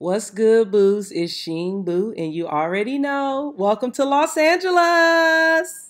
What's good, boos? It's Sheen Boo, and you already know. Welcome to Los Angeles.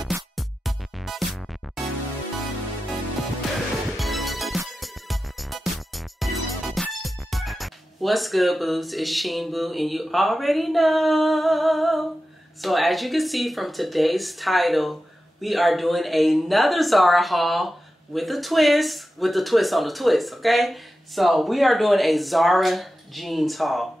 What's good, boos? It's Sheen Boo, and you already know. So as you can see from today's title, we are doing another Zara haul with a twist, with a twist on the twist, okay? So we are doing a Zara jeans haul.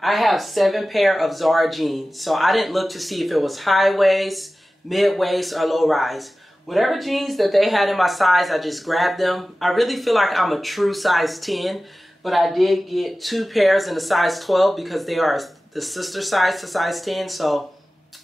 I have seven pair of Zara jeans, so I didn't look to see if it was high waist, mid waist, or low rise. Whatever jeans that they had in my size, I just grabbed them. I really feel like I'm a true size 10 but I did get two pairs in a size 12 because they are the sister size to size 10. So,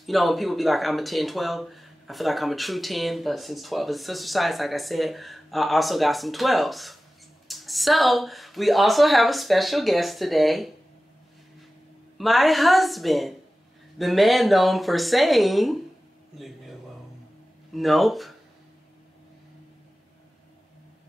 you know, when people be like, I'm a 10, 12, I feel like I'm a true 10, but since 12 is sister size, like I said, I also got some 12s. So, we also have a special guest today. My husband, the man known for saying, Leave me alone. Nope.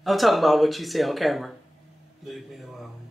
I'm talking about what you say on camera. Leave me alone.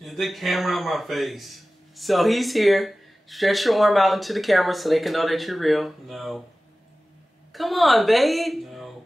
Get the camera on my face. So he's here. Stretch your arm out into the camera so they can know that you're real. No. Come on, babe. No.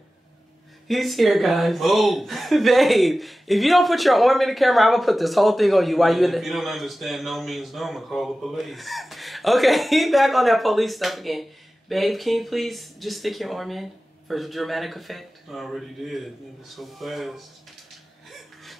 He's here, guys. Move. babe, if you don't put your arm in the camera, I'm gonna put this whole thing on you while you're in If you don't understand no means no, I'm gonna call the police. Okay, he back on that police stuff again. Babe, can you please just stick your arm in for dramatic effect? I already did. It was so fast.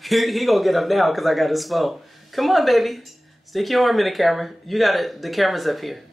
He, he gonna get up now because I got his phone. Come on, baby. Stick your arm in the camera. You got it. The camera's up here.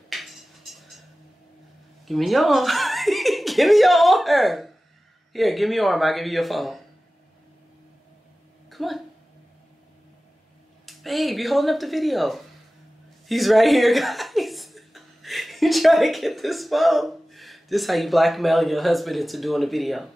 Give me your arm. give me your arm. Here, give me your arm. I'll give you your phone. Come on. Babe, you holding up the video. He's right here, guys. you trying to get this phone. This is how you blackmail your husband into doing a video.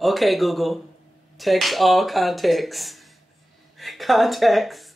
Okay, Google. Text all contacts. Contacts.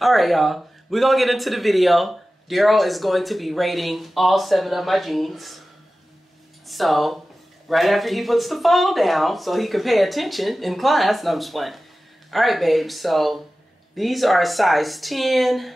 All right, y'all. We're going to get into the video. Daryl is going to be rating all seven of my jeans. So, right after he puts the phone down so he can pay attention in class. No, I'm just playing. All right, babe. So, these are a size 10.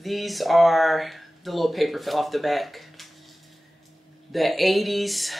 These are, the little paper fell off the back. The 80s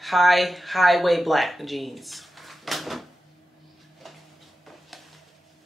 high, highway black jeans.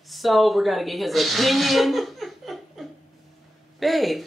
So we're gonna get his opinion. Babe.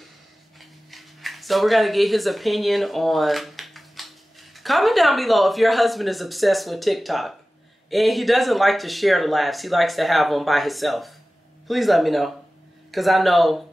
So we're gonna get his opinion on comment down below if your husband is obsessed with TikTok. And he doesn't like to share the laughs. He likes to have them by himself. Please let me know. Because I know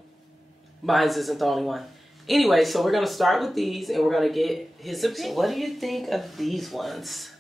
mine isn't the only one. Anyway, so we're gonna start with these and we're gonna get his opinion. So what do you think of these ones?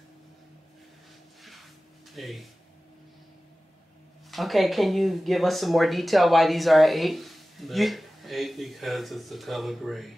Hey. Okay, can you give us some more detail why these are at eight? You- eight because it's the color gray.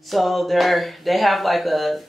So they're they have like a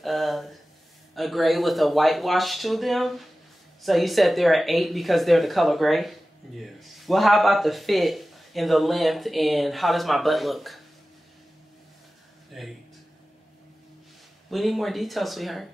a, a gray with a whitewash to them. So you said they're at eight because they're the color gray. Yes. Well, how about the fit and the length and how does my butt look? Eight. We need more detail, sweetheart.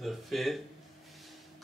The fit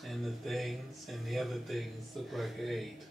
and the things and the other things look like eight.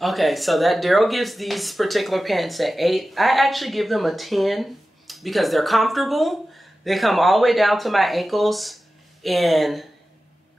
Okay, so that Daryl gives these particular pants at eight. I actually give them a ten because they're comfortable. They come all the way down to my ankles, and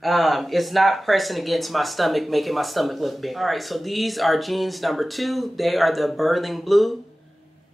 um, it's not pressing against my stomach, making my stomach look big. All right, so these are jeans number two. They are the Berlin Blue,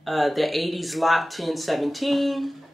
uh, the 80s Lot 1017.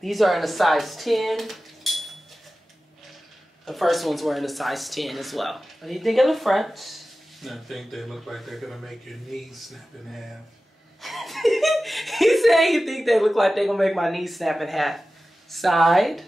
These are in a size 10. The first ones were in a size 10 as well. What do you think of the front? I think they look like they're gonna make your knees snap in half. he said he think they look like they're gonna make my knees snap in half. Side.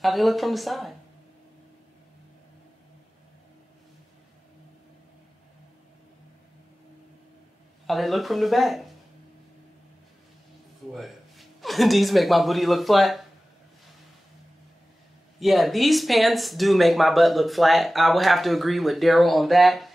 How do they look from the side? How they look from the back? Flat. these make my booty look flat. Yeah, these pants do make my butt look flat. I will have to agree with Daryl on that.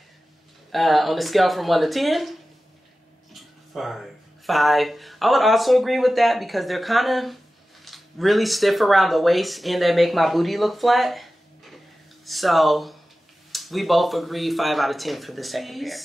Uh, on the scale from 1 to 10, Five. 5. I would also agree with that because they're kind of really stiff around the waist and they make my booty look flat. So we both agree 5 out of 10 for the second pair.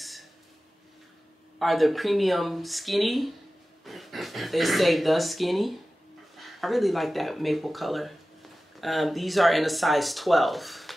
Are the premium skinny. They say the skinny. I really like that maple color. Um, these are in a size 12.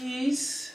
These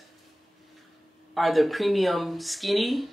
are the premium skinny.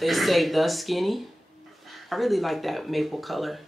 They say the skinny. I really like that maple color.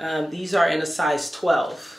Um, these are in a size 12.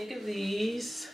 Think of these.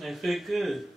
They fit good.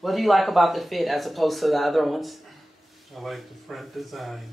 What do you like about the fit as opposed to the other ones? I like the front design.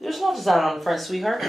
There's no design on the front, sweetheart.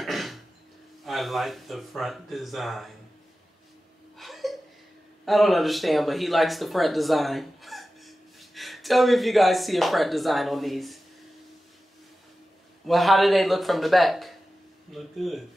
I like the front design. I don't understand, but he likes the front design. Tell me if you guys see a front design on these. Well, how do they look from the back? Look good.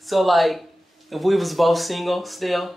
So, like, if we was both single still,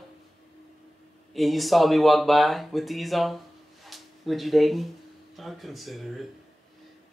and you saw me walk by with these on, would you date me? I'd consider it.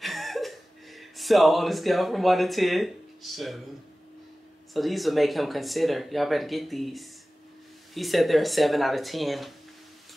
So, on a scale from 1 to 10, Seven. So these would make him consider. Y'all better get these. He said they're a 7 out of 10.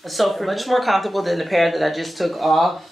So much more comfortable than the pair that I just took off.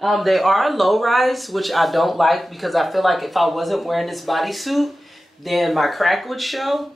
Um, they are low rise, which I don't like because I feel like if I wasn't wearing this bodysuit, then my crack would show.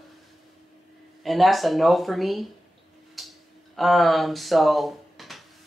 And that's a no for me. Um, so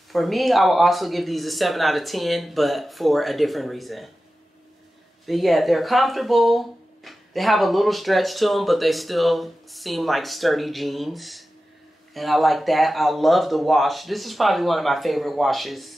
for me, I will also give these a 7 out of 10, but for a different reason. But yeah, they're comfortable. They have a little stretch to them, but they still seem like sturdy jeans. And I like that. I love the wash. This is probably one of my favorite washes.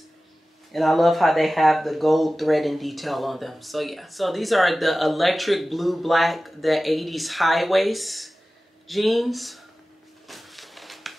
And I love how they have the gold thread and detail on them. So yeah. So these are the electric blue black, the 80s high waist jeans.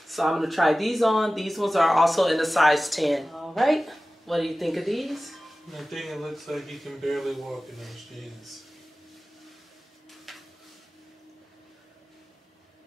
So I'm going to try these on. These ones are also in a size 10. All right. What do you think of these? I think it looks like he can barely walk in those jeans.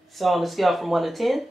So on a scale from 1 to 10?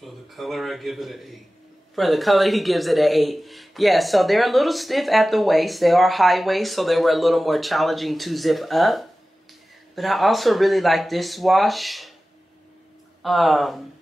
For the color, I give it an eight. For the color, he gives it an 8. Yeah, so they're a little stiff at the waist. They are high waist, so they were a little more challenging to zip up. But I also really like this wash. Um,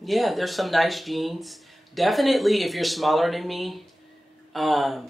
yeah, there's some nice jeans. Definitely if you're smaller than me. Um,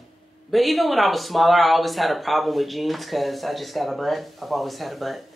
but even when I was smaller, I always had a problem with jeans because I just got a butt. I've always had a butt.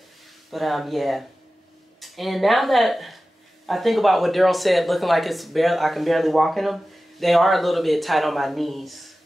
But um, yeah. And now that I think about what Daryl said, looking like it's barely, I can barely walk in them. They are a little bit tight on my knees.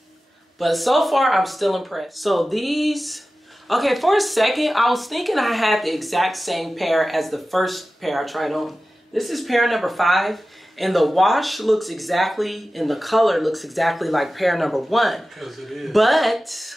But so far, I'm still impressed. So these, okay, for a second, I was thinking I had the exact same pair as the first pair I tried on. This is pair number five. And the wash looks exactly, and the color looks exactly like pair number one. Because it is. But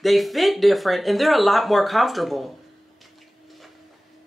they fit different and they're a lot more comfortable.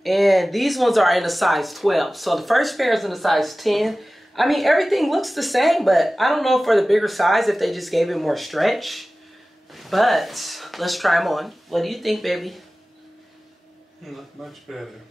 And these ones are in a size 12. So the first pair is in a size 10. I mean, everything looks the same, but I don't know for the bigger size if they just gave it more stretch. But let's try them on. What do you think, baby? Look much better.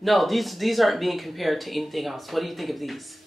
No, these these aren't being compared to anything else. What do you think of these?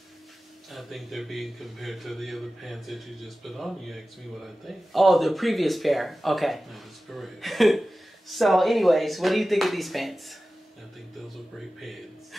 I think they're being compared to the other pants that you just put on. You asked me what I think. Oh, the previous pair. Okay. That is correct. so, anyways, what do you think of these pants? I think those are great pants.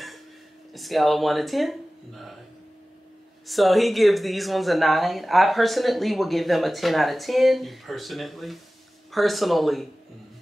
Scale of 1 to 10? Nine. So he gives these ones a 9. I personally will give them a 10 out of 10. You personally? Personally. Mhm.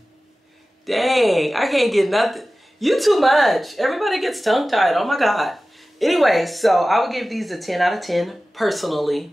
Dang, I can't get nothing. You too much. Everybody gets tongue tied. Oh my God. Anyway, so I would give these a 10 out of 10 personally.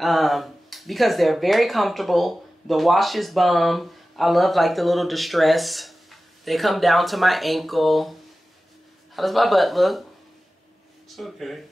Um, because they're very comfortable. The wash is bomb. I love like the little distress. They come down to my ankle. How does my butt look? It's okay.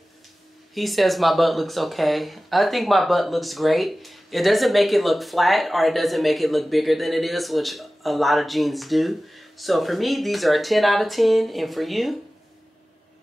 He says my butt looks okay. I think my butt looks great. It doesn't make it look flat or it doesn't make it look bigger than it is, which a lot of jeans do. So for me, these are a 10 out of 10. And for you?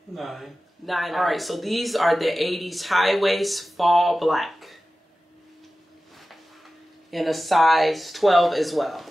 Nine. Nine. All right, so these are the 80s high waist fall black. In a size 12 as well.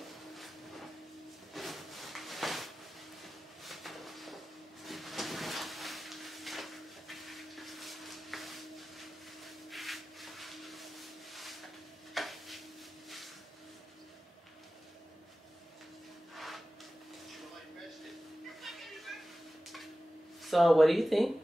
So what do you think?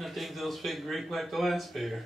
I think those fit great like the last pair.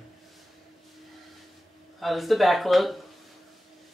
How does the back look?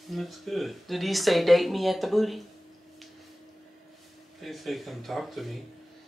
Looks good. Did he say date me at the booty? They say come talk to me.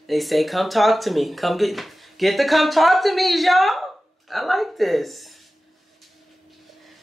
They say come talk to me. Come get get the come talk to me, y'all. I like this.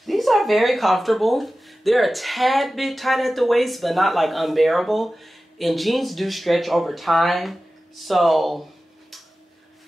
These are very comfortable. They're a tad bit tight at the waist, but not like unbearable. And jeans do stretch over time. So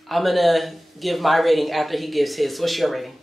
I'm gonna give my rating after he gives his. What's your rating?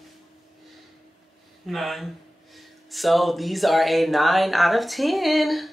Nine. So these are a 9 out of 10.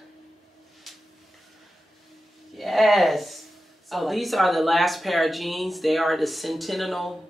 Yes. So these are the last pair of jeans. They are the Sentinel,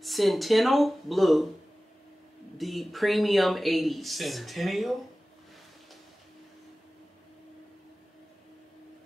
Sentinel Blue, the Premium 80s. Centennial?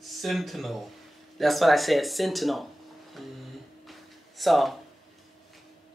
Sentinel. That's what I said, Sentinel. Mm-hmm. So,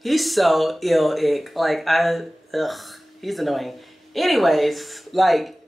he's so ill ick. Like, I, ugh, he's annoying. Anyways, like,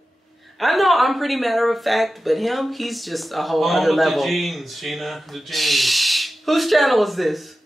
I know I'm pretty matter of fact, but him, he's just a whole On other level. the jeans, Sheena. The jeans. Shh. Whose channel is this?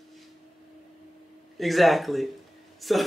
Exactly. So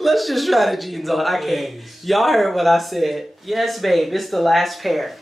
let's just try the jeans on. I can't. Y'all heard what I said. Yes, babe. It's the last pair.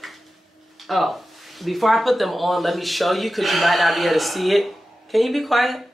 Oh, before I put them on, let me show you because you might not be able to see it. Can you be quiet?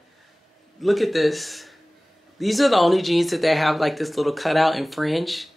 Look at this. These are the only jeans that they have like this little cutout and fringe.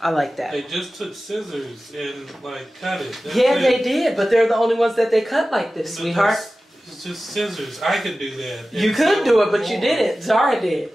I like that. They just took scissors and like cut it. That's Yeah, it. they did, but they're the only ones that they cut like this, But sweetheart. It's just scissors. I could do that. You could so do it, but you didn't. Zara did.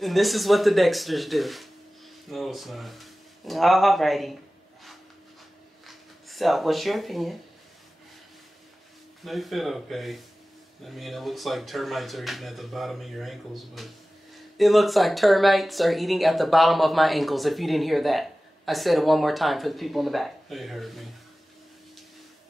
And this is what the Dexters do. No, it's not. Alrighty. So, what's your opinion? They fit okay. I mean, it looks like termites are eating at the bottom of your ankles, but It looks like termites are eating at the bottom of my ankles. If you didn't hear that, I said it one more time for the people in the back. they hurt me.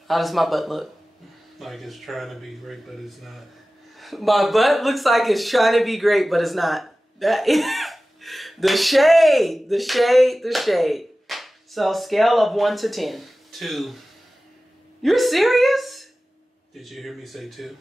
How does my butt look? Like it's trying to be great, but it's not. My butt looks like it's trying to be great, but it's not. That the shade, the shade, the shade. So, scale of one to ten. Two. You're serious? Did you hear me say two?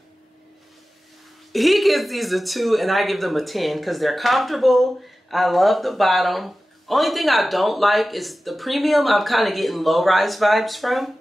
He gives these a two, and I give them a ten because they're comfortable. I love the bottom. Only thing I don't like is the premium. I'm kind of getting low rise vibes from,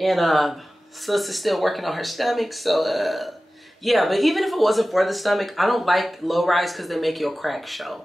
and uh, sis is still working on her stomach. So uh, yeah, but even if it wasn't for the stomach, I don't like low rise because they make your crack show.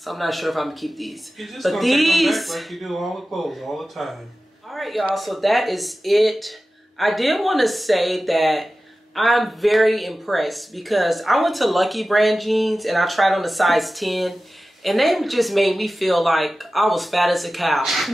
So I'm not sure if I'm gonna keep these. You just But gonna take them these, like you do all the clothes all the time. all right, y'all. So that is it. I did want to say that I'm very impressed because I went to Lucky Brand jeans and I tried on a size 10 and they just made me feel like I was fat as a cow.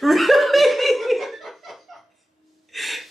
really?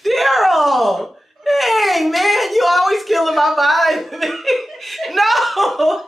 Daryl! Dang, man, you always killing my vibe. No!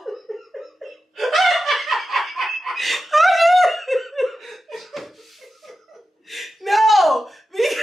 no, because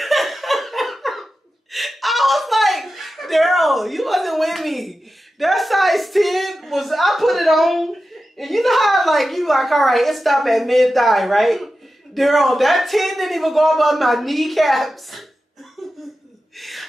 I was like, Daryl, you wasn't with me. That size 10 was, I put it on, and you know how, like, you like, all right, it stopped at mid thigh, right? Daryl, that 10 didn't even go above my kneecaps.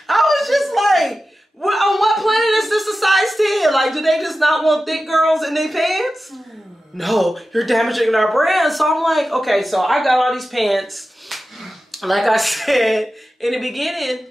I was just like, what, on what planet is this a size 10? Like, do they just not want thick girls in their pants? no, you're damaging our brand. So I'm like, okay, so I got all these pants. Like I said in the beginning,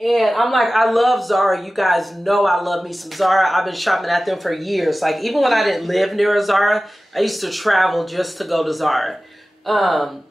and I'm like, I love Zara. You guys know I love me some Zara. I've been shopping at them for years. Like even when I didn't live near a Zara, I used to travel just to go to Zara. Um,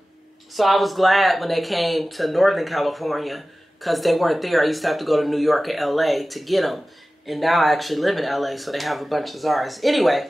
so I was glad when they came to Northern California because they weren't there. I used to have to go to New York or LA to get them. And now I actually live in LA, so they have a bunch of Zaras. Anyway,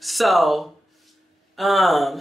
so um,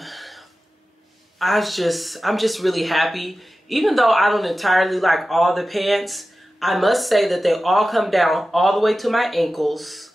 I was just, I'm just really happy. Even though I don't entirely like all the pants, I must say that they all come down all the way to my ankles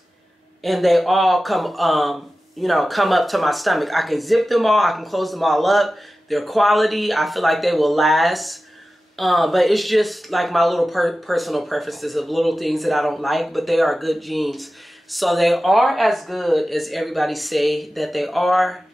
and they all come, um, you know, come up to my stomach. I can zip them all. I can close them all up. Their quality, I feel like they will last. Uh, but it's just like my little per personal preferences of little things that I don't like, but they are good jeans. So they are as good as everybody say that they are.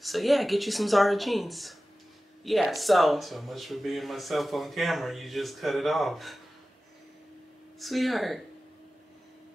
So yeah, get you some Zara jeans. Yeah, so. So much for being myself on camera. You just cut it off. Sweetheart,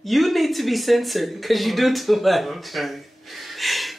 you need to be censored because you do too much. Okay.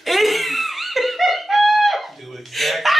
do exactly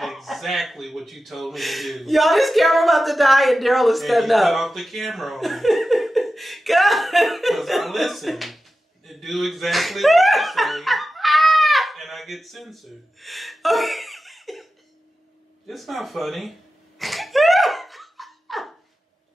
did exactly what you told me to do. Y'all, this camera about to die and Daryl is cutting up. cut off the camera on. Because I listen. and do exactly what say. And I get censored. Okay. It's not funny.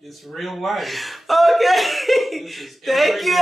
It's real life. Okay. Thank you.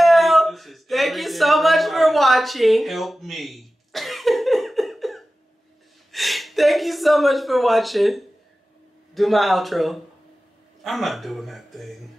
Thank you so much life. for watching. Help me. Thank you so much for watching. Do my outro. I'm not doing that thing.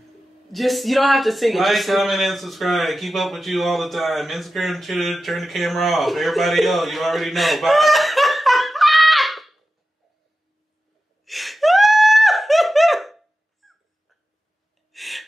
Just you don't have to sing it. Like, comment, and subscribe. Keep up with you all the time. Instagram, Twitter, turn the camera off. Everybody else, you already know. Bye.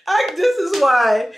I, this is why.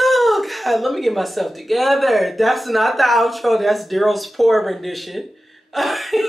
Oh God, let me get myself together. That's not the outro. That's Daryl's poor rendition. you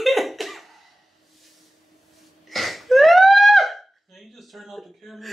just turn off the camera.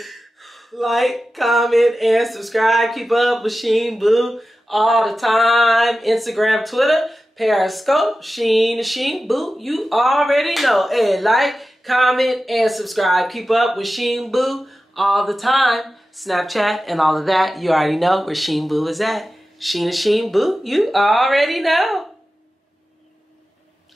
Like, comment, and subscribe. Keep up with Sheen Boo all the time. Instagram, Twitter, Periscope, Sheena Sheen Boo. You already know. And like, comment, and subscribe. Keep up with Sheen Boo all the time. Snapchat, and all of that. You already know where Sheen Boo is at. Sheena Sheen Boo, you already know.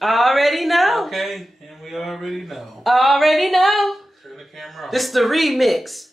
Already know. Okay, and we already know. Already know. Turn the camera off. This is the remix.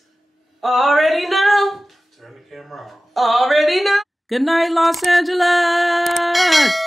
Already know. Turn the camera off. Already know. Good night, Los Angeles.